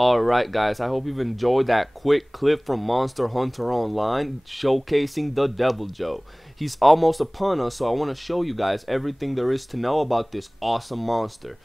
Alright guys, I hope you've enjoyed that quick clip from Monster Hunter Online showcasing the Deviljho. He's almost upon us, so I want to show you guys everything there is to know about this awesome monster.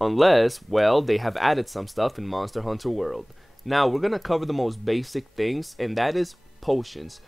Unless, well, they have added some stuff in Monster Hunter World. Now, we're going to cover the most basic things, and that is potions.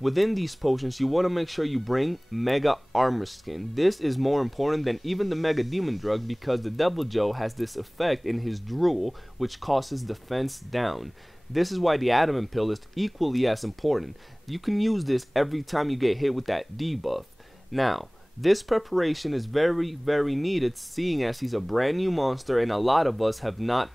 Within these potions, you want to make sure you bring Mega Armor Skin. This is more important than even the Mega Demon Drug because the Deviljho has this effect in his drool which causes defense down. This is why the Adamant Pill is equally as important. You can use this every time you get hit with that debuff. Now, this preparation is very, very needed seeing as he's a brand new monster and a lot of us have not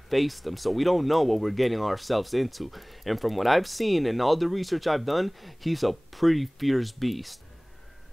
faced him, so we don't know what we're getting ourselves into. And from what I've seen and all the research I've done, he's a pretty fierce beast.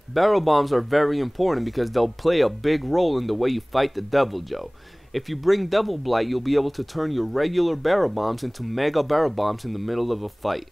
Barrel bombs are very important because they'll play a big role in the way you fight the Deviljho. If you bring Devil Blight, you'll be able to turn your regular barrel bombs into mega barrel bombs in the middle of a fight.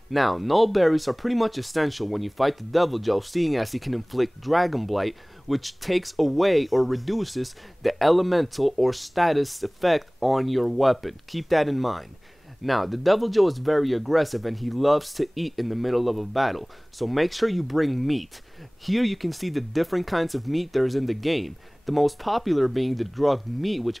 Now, null berries are pretty much essential when you fight the Deviljho, seeing as he can inflict Dragon Blight, which takes away or reduces the elemental or status effect on your weapon. Keep that in mind. Now, the Deviljho is very aggressive and he loves to eat in the middle of a battle, so make sure you bring meat. Here you can see the different kinds of meat there is in the game. The most popular being the drug meat, which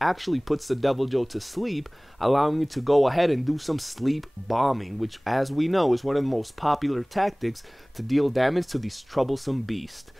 actually puts the Deviljho to sleep, allowing you to go ahead and do some sleep bombing, which, as we know, is one of the most popular tactics to deal damage to these troublesome beasts.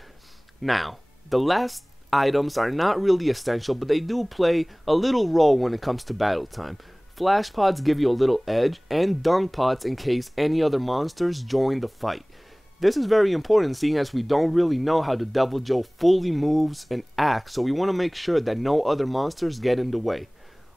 Now, the last items are not really essential, but they do play a little role when it comes to battle time. Flash pods give you a little edge, and dung pods in case any other monsters join the fight. This is very important seeing as we don't really know how the Deviljho fully moves and acts, so we want to make sure that no other monsters get in the way.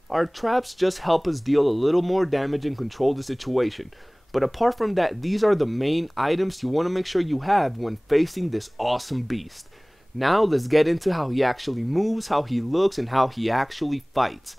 Our traps just help us deal a little more damage and control the situation. But apart from that, these are the main items you want to make sure you have when facing this awesome beast. Now let's get into how he actually moves, how he looks, and how he actually fights.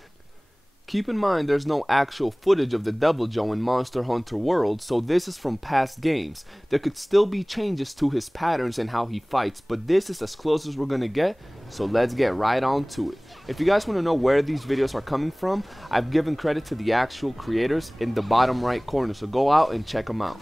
Keep in mind there's no actual footage of the Deviljho in Monster Hunter World, so this is from past games. There could still be changes to his patterns and how he fights, but this is as close as we're gonna get, so let's get right on to it. If you guys want to know where these videos are coming from, I've given credit to the actual creators in the bottom right corner, so go out and check them out.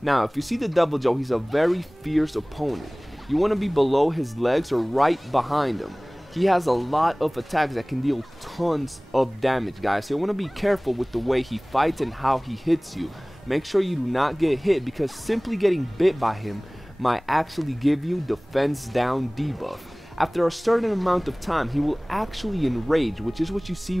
Now, if you see the Deviljho, he's a very fierce opponent. You want to be below his legs or right behind him. He has a lot of attacks that can deal tons of damage, guys. So you want to be careful with the way he fights and how he hits you. Make sure you do not get hit because simply getting bit by him might actually give you defense down debuff. After a certain amount of time, he will actually enrage, which is what you see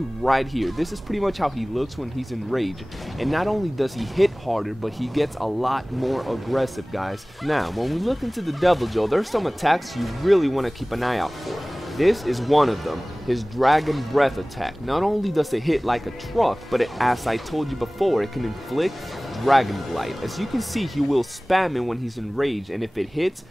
right here. This is pretty much how he looks when he's enraged. And not only does he hit harder, but he gets a lot more aggressive, guys. Now, when we look into the Deviljho, there's some attacks you really want to keep an eye out for. This is one of them, his Dragon Breath attack. Not only does it hit like a truck, but it, as I told you before, it can inflict Dragon Blight. As you can see, he will spam it when he's enraged, and if it hits,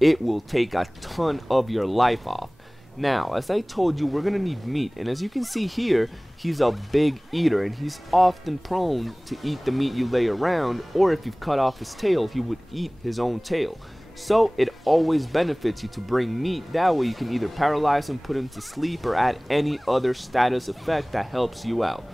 it will take a ton of your life off. Now, as I told you, we're going to need meat, and as you can see here, he's a big eater, and he's often prone to eat the meat you lay around, or if you've cut off his tail, he would eat his own tail. So, it always benefits you to bring meat, that way you can either paralyze him, put him to sleep, or add any other status effect that helps you out.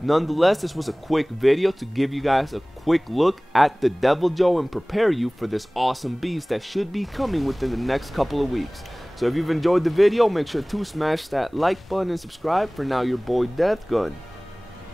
Nonetheless, this was a quick video to give you guys a quick look at the Deviljho and prepare you for this awesome beast that should be coming within the next couple of weeks. So if you've enjoyed the video, make sure to smash that like button and subscribe. For now, your boy Death Gun,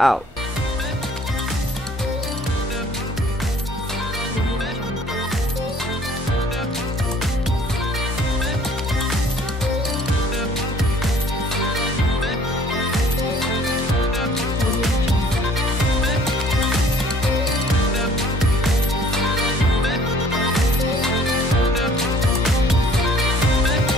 out.